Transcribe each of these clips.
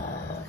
uh,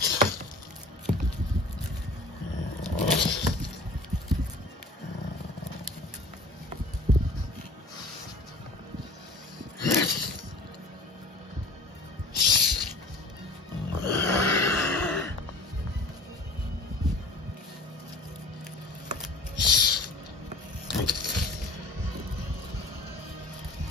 Thanks.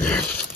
Yes.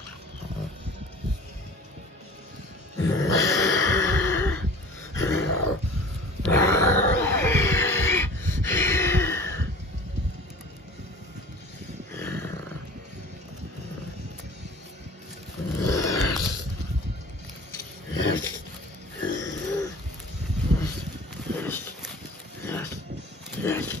Yes.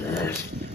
Yes.